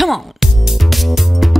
Come on.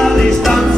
ela está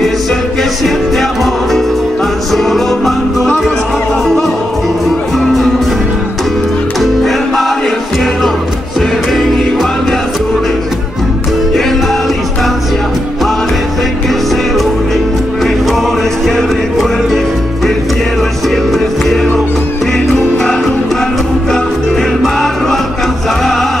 Recuerde que el cielo es siempre cielo que nunca nunca nunca el mar lo alcanzará.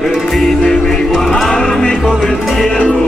Perdíme igualarme con el cielo.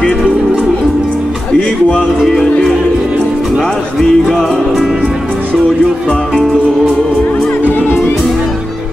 que tú, igual que ayer, las digas sollozando.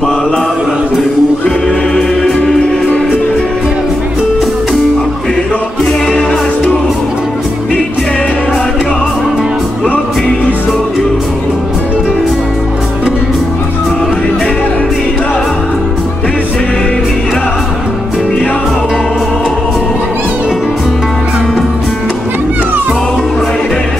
Palabras de mujer.